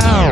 now.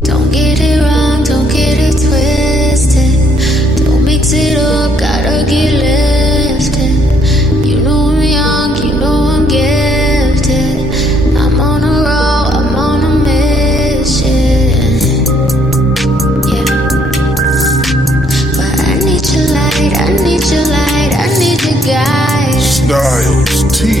Niles T,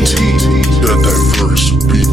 the diverse beat.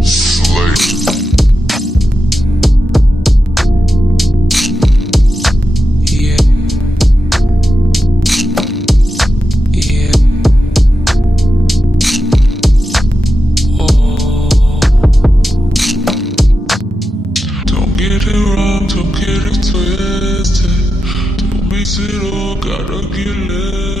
será cara que leva.